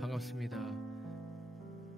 반갑습니다.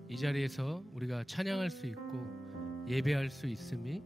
이 자리에서 우리가 찬양할 수 있고 예배할 수 있음이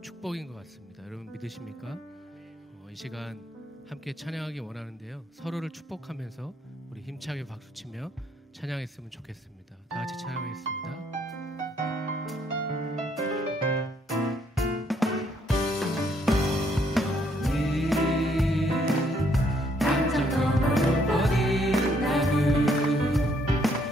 축복인 것 같습니다. 여러분 믿으십니까? 어, 이 시간 함께 찬양하기 원하는데요. 서로를 축복하면서 우리 힘차게 박수치며 찬양했으면 좋겠습니다. 다 같이 찬양하겠습니다.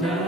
down.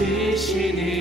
지시니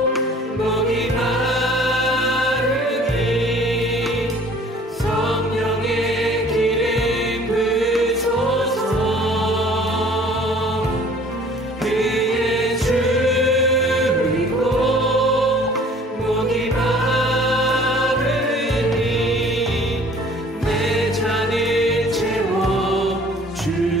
Jesus.